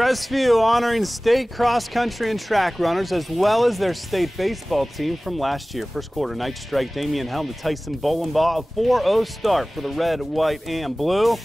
Crestview honoring state cross country and track runners as well as their state baseball team from last year. First quarter night strike Damian Helm to Tyson Bolenbaugh. A 4-0 start for the red, white, and blue.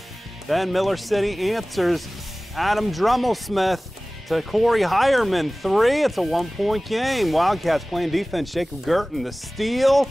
Then Miller City answers Adam Drummelsmith to Corey Hireman. Three. It's a one-point game. Wildcats playing defense. Jacob Gurton the steal.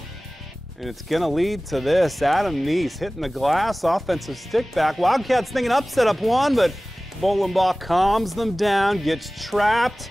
And it's going to lead to this. Adam Neese hitting the glass. Offensive stick back. Wildcats thinking upset up one, but Bolenbaugh calms them down, gets trapped,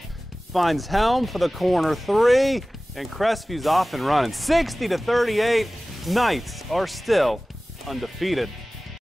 finds Helm for the corner three, and Crestview's off and running. 60 to 38. Knights are still undefeated.